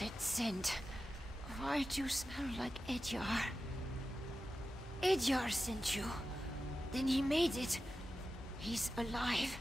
That scent. Why do you smell like Edyar? Edyar sent you. Then he made it. He's alive.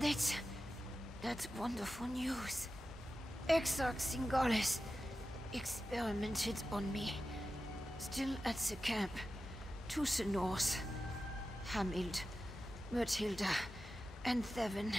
That's... That's wonderful news. Exarch Singalis experimented on me. Still at the camp. North. Hamild, Myrtilda, and Thevin.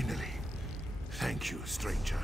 Finally. Thank you, stranger.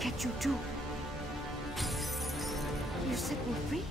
Catch you too. You set me free?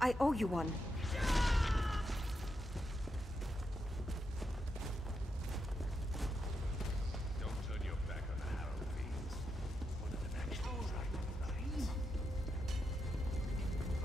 I owe you one.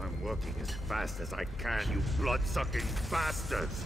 I'm working as fast as I can, you blood-sucking bastards!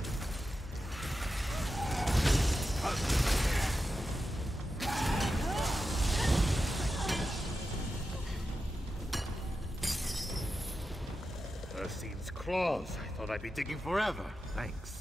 Claws. I thought I'd be digging forever. Thanks.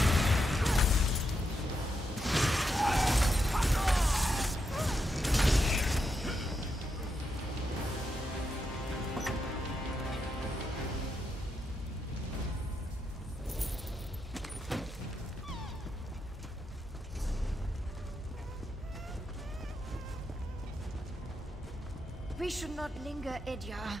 We should not linger, Edyar.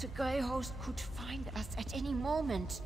The Grey Host could find us at any moment.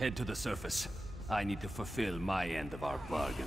Head to the surface. I need to fulfill my end of our bargain.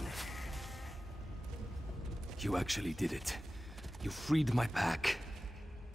You actually did it. You freed my pack.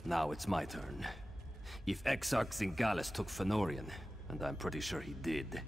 Now it's my turn. If Exarch Zingalis took Fenorian, and I'm pretty sure he did,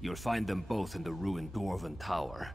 you'll find them both in the ruined Dwarven Tower.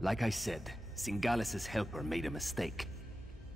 Like I said, Zingalis' helper made a mistake.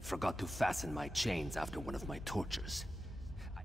Forgot to fasten my chains after one of my tortures.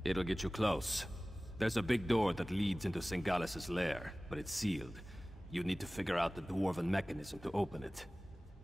It'll get you close. There's a big door that leads into Singalis' lair, but it's sealed. You need to figure out the dwarven mechanism to open it.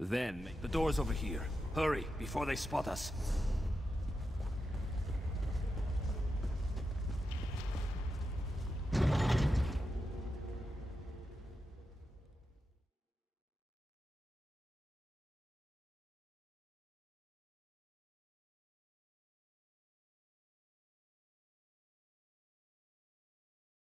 Then, the door's over here. Hurry, before they spot us.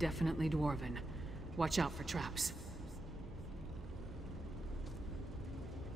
Definitely Dwarven. Watch out for traps.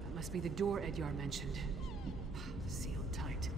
That must be the door Edyar mentioned. Sealed tight.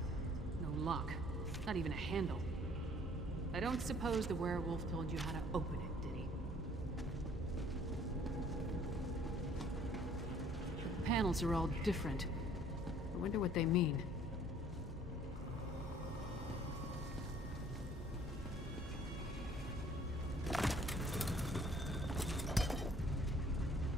No lock. Not even a handle. I don't suppose the werewolf told you how to open it, did he? The panels are all different. I wonder what they mean.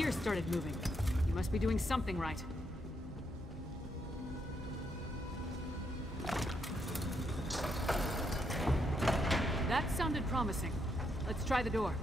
The gears started moving. You must be doing something right. That sounded promising. Let's try the door.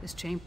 This chamber...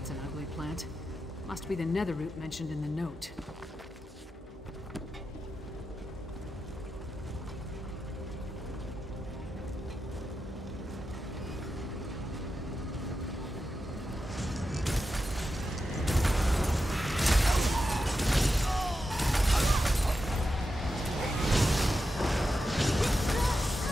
That's an ugly plant. Must be the nether root mentioned in the note.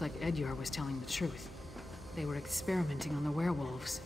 Like Edyar was telling the truth. They were experimenting on the werewolves.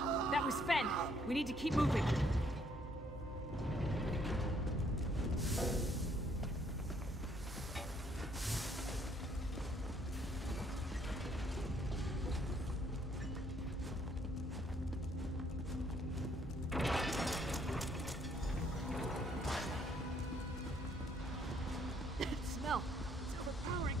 It's overpowering.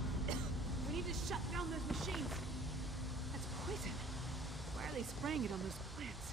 we need to shut down those machines. That's poison. Why are they spraying it on those plants?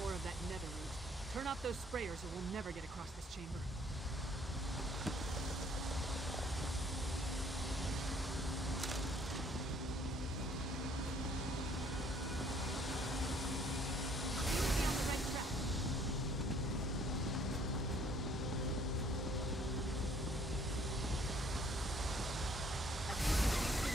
More of that nether root. Turn off those sprayers or we'll never get across this chamber.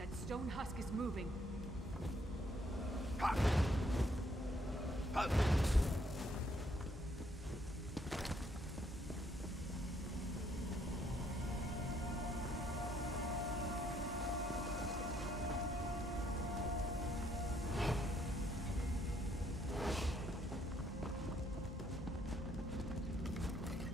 That stone husk is moving.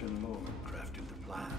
Ashen Lord crafted the plan.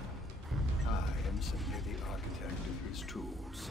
I am simply the architect of his tools.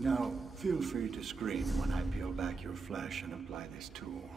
Now, feel free to scream when I peel back your flesh and apply this tool.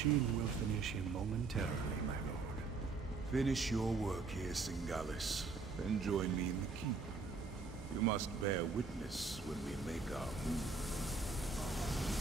Machine will finish him momentarily, my lord. Finish your work here, Singalis. Then join me in the keep. You must bear witness when we make our move.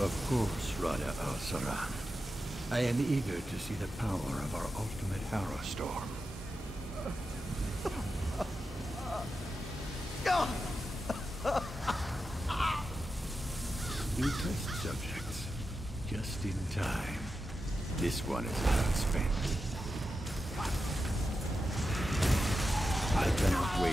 Of course, Rada al-Saran. I am eager to see the power of our ultimate arrow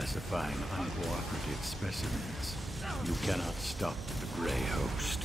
pacifying uncooperative specimens. You cannot stop the Grey Host.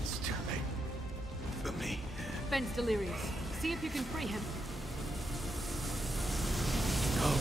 It's too late. For me. Fenn's delirious. See if you can free him. No.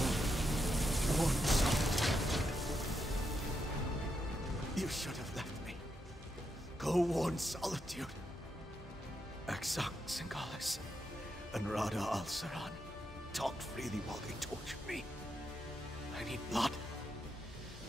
You should have left me. Go warn Solitude. Exarch Singalis and Rada Al Saran talked freely while they tortured me. I need blood.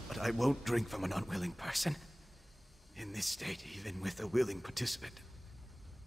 But I won't drink from an unwilling person. In this state, even with a willing participant,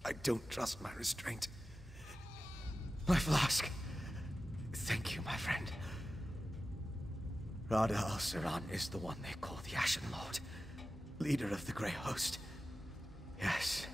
I don't trust my restraint. My flask. Thank you, my friend. Rada al Saran is the one they call the Ashen Lord, leader of the Grey Host. Yes,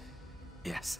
yes.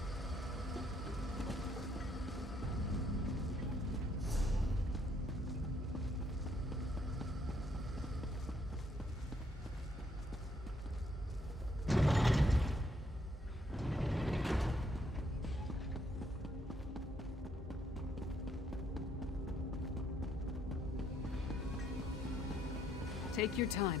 Take your time.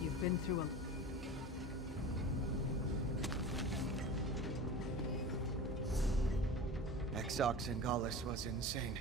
You've been through a... Exarch Singalis was insane,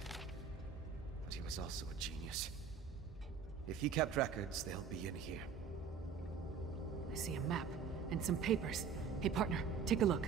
but he was also a genius. If he kept records, they'll be in here. I see a map and some papers. Hey, partner, take a look.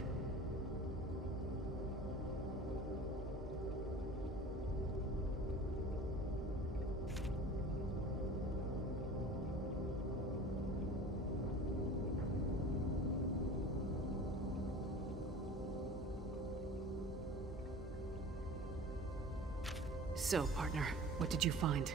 So, partner, what did you find?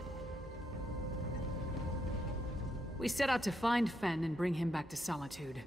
We set out to find Fen and bring him back to Solitude.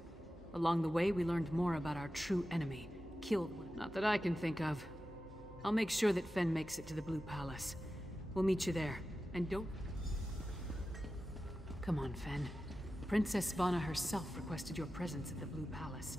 Along the way, we learned more about our true enemy, killed one. Not that I can think of. I'll make sure that Fen makes it to the Blue Palace. We'll meet you there. And don't... Come on, Fen. Princess Svana herself requested your presence at the Blue Palace.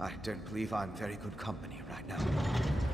I don't believe I'm very good company right now.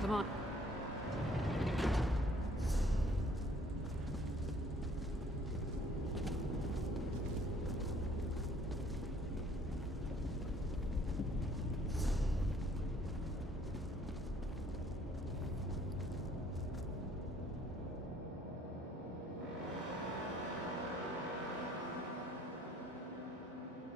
Come on.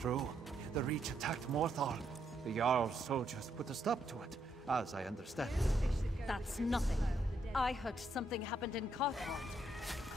True. The Reach attacked Morthal. The Jarl's soldiers put a stop to it, as I understand. That's nothing. I heard something happened in Karthwatch.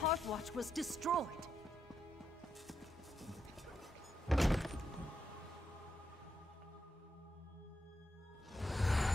Karthwatch was destroyed.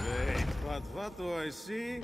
Wait, but what do I see?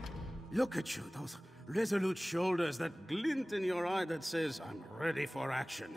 Look at you, those resolute shoulders, that glint in your eye that says, I'm ready for action.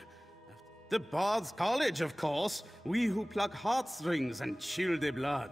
The Bard's College, of course. We who pluck heartstrings and chill the blood.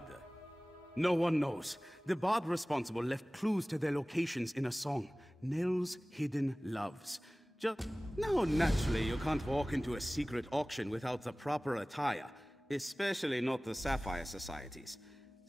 No one knows. The Bard responsible left clues to their locations in a song, Nell's Hidden Loves. Just now, naturally, you can't walk into a secret auction without the proper attire, especially not the Sapphire Societies.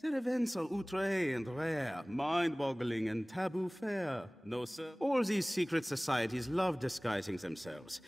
Their events are outre and rare, mind-boggling and taboo fair. No, sir. All these secret societies love disguising themselves.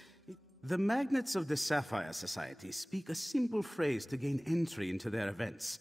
The magnets of the Sapphire Society speak a simple phrase to gain entry into their events.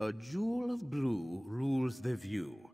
A jewel of blue rules the view.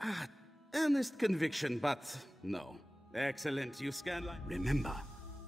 Ah, earnest conviction, but no. Excellent, you scan like... Remember,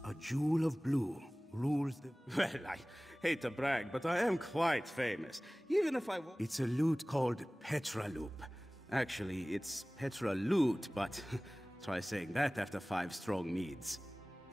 a jewel of blue rules the... Well, I hate to brag, but I am quite famous. Even if I... It's a loot called Petra Loop. Actually, it's Petra Loot, but try saying that after five strong meads.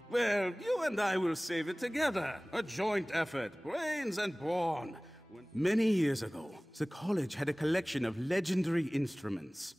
Well, you and I will save it together. A joint effort, brains and brawn. Many years ago, the college had a collection of legendary instruments.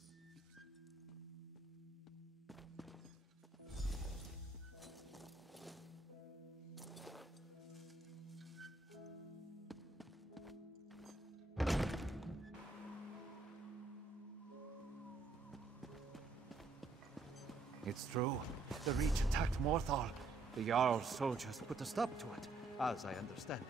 It's true. The Reach attacked Morthal. The Jarl's soldiers put a stop to it, as I understand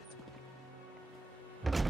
it.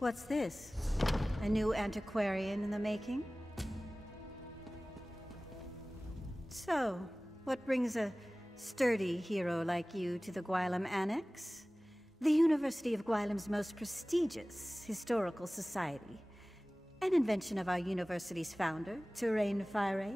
What's this? A new antiquarian in the making? So, what brings a sturdy hero like you to the Gwylim Annex? The University of Gwylim's most prestigious historical society. An invention of our university's founder, Terrain Fire.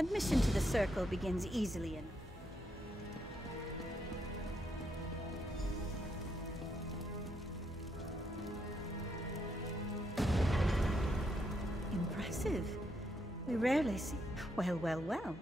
Admission to the Circle begins easily enough. Impressive. We rarely see... Well, well, well.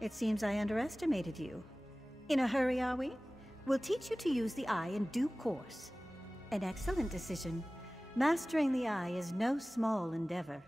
It seems I underestimated you. In a hurry, are we? We'll teach you to use the eye in due course. An excellent decision. Mastering the eye is no small endeavor.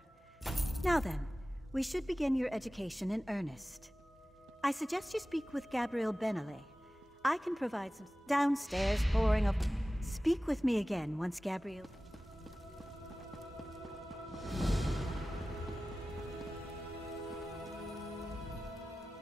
Now then, we should begin your education in earnest. I suggest you speak with Gabrielle Benele. I can provide some downstairs pouring of... Speak with me again once Gabriel...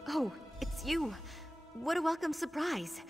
Oh, it's you. What a welcome surprise.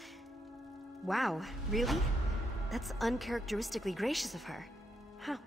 Wow, really? That's uncharacteristically gracious of her. Huh.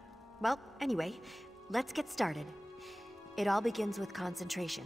Well, anyway, let's get started. It all begins with concentration.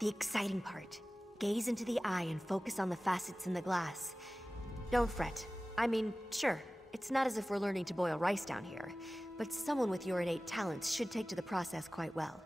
The exciting part. Gaze into the eye and focus on the facets in the glass. Don't fret. I mean, sure, it's not as if we're learning to boil rice down here, but someone with your innate talents should take to the process quite well.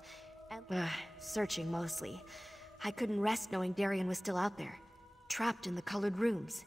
And, searching mostly. I couldn't rest knowing Darian was still out there, trapped in the colored rooms.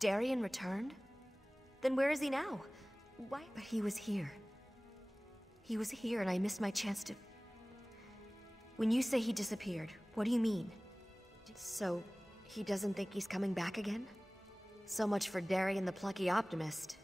Darian returned? Then where is he now? Why? But he was here. He was here and I missed my chance to... When you say he disappeared, what do you mean? So, he doesn't think he's coming back again? So much for Derry and the plucky optimist.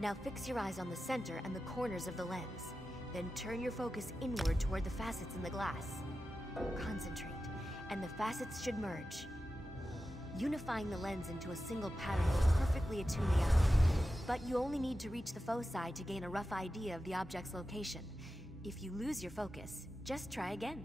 Now fix your eyes on the center and the corners of the lens. Then turn your focus inward toward the facets in the glass. Concentrate, and the facets should merge. Unifying the lens into a single pattern will perfectly attune the eye. But you only need to reach the foci to gain a rough idea of the object's location. If you lose your focus, just try again.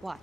What?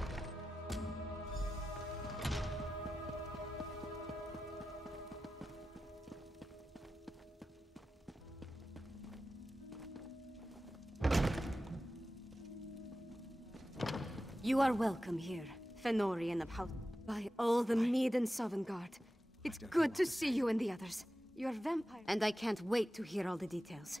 You are welcome here, Fenorian of House. By all the Mead and Sovngarde. It's good to see you and the others. You're vampire. And I can't wait to hear all the details.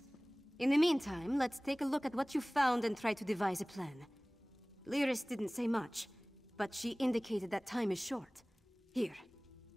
In the meantime, let's take a look at what you found and try to devise a plan. Lyris didn't say much, but she indicated that time is short. Here,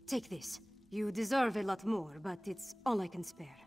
take this. You deserve a lot more, but it's all I can spare.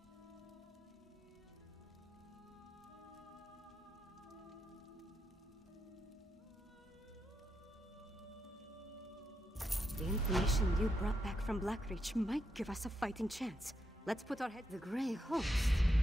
Information you brought back from Blackreach might give us a fighting chance. Let's put our head... The Grey Host?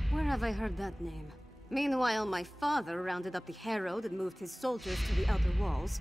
Where have I heard that name? Meanwhile, my father rounded up the Herald and moved his soldiers to the outer walls.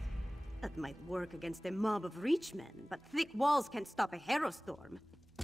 That might work against a mob of Reachmen, but thick walls can't stop a Harrowstorm.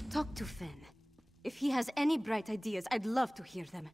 Talk to Fen. If he has any bright ideas, I'd love to hear them.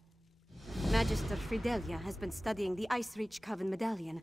Magister Fidelia has been studying the Ice Icereach Coven medallion,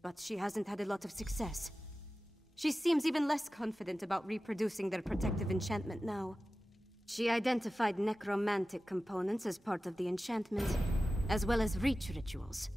but she hasn't had a lot of success. She seems even less confident about reproducing their protective enchantment now. She identified necromantic components as part of the enchantment, as well as reach rituals.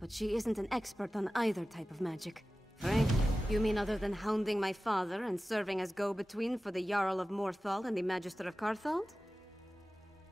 But she isn't an expert on either type of magic. Frank, you mean other than hounding my father and serving as go-between for the Jarl of Morthal and the Magister of Karthald?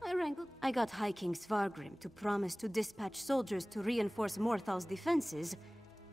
I wrangled. I got High King Svargrim to promise to dispatch soldiers to reinforce Morthal's defenses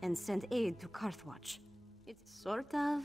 and send aid to Karthwatch. It's sort of...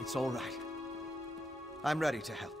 It's all right. I'm ready to help.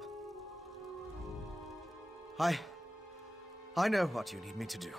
I... I know what you need me to do.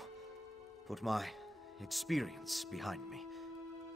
Put my experience behind me.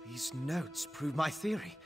These notes prove my theory.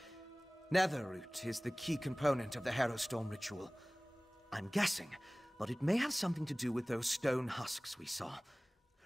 Netherroot is the key component of the Harrowstorm ritual. I'm guessing, but it may have something to do with those stone husks we saw.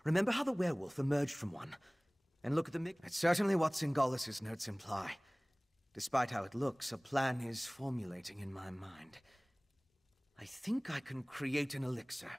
Remember how the werewolf emerged from one? And look at the mig- It's certainly what Singalis' notes imply. Despite how it looks, a plan is formulating in my mind. I think I can create an elixir,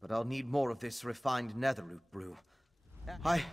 but I'll need more of this refined netherroot brew. I...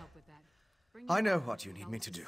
I know what you need me to do.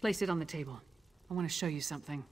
Place it on the table. I want to show you something.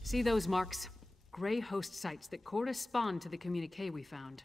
See those marks? Grey host sites that correspond to the communique we found.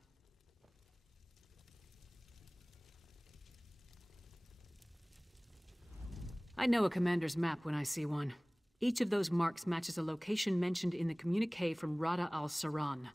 I know a commander's map when I see one. Each of those marks matches a location mentioned in the communique from Rada al-Saran.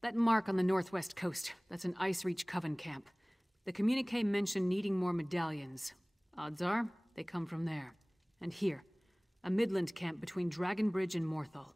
That mark on the northwest coast, that's an Icereach Coven camp. The communique mentioned needing more medallions. Odds are, they come from there. And here, a Midland camp between Dragonbridge and Morthal.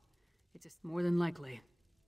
It's just more than likely.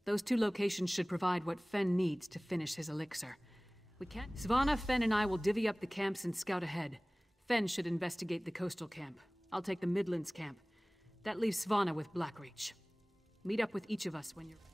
Those two locations should provide what Fen needs to finish his elixir. We can't- Svana, Fen, and I will divvy up the camps and scout ahead. Fen should investigate the coastal camp. I'll take the Midlands camp. That leaves Svana with Blackreach. Meet up with each of us when you're...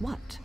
what?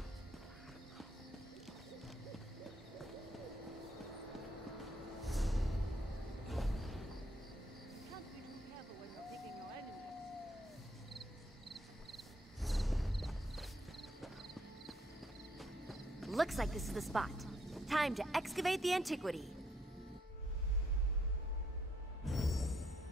Looks like this is the spot. Time to excavate the antiquity.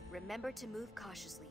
Remember to move cautiously.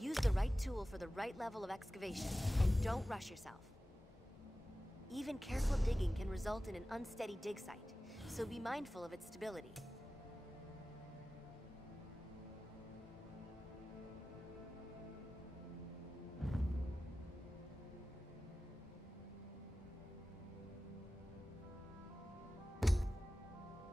Use the right tool for the right level of excavation, and don't rush yourself. Even careful digging can result in an unsteady dig site, so be mindful of its stability.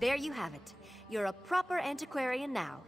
There you have it. You're a proper antiquarian now.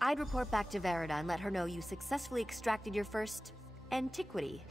I'd report back to Verita and let her know you successfully extracted your first... antiquity.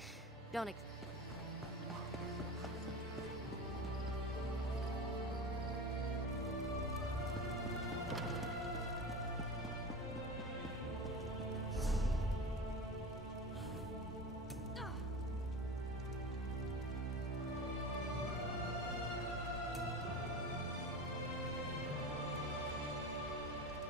Don't ex-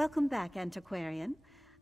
Welcome back, Antiquarian.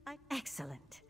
I Excellent.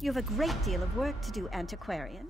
You have a great deal of work to do, Antiquarian.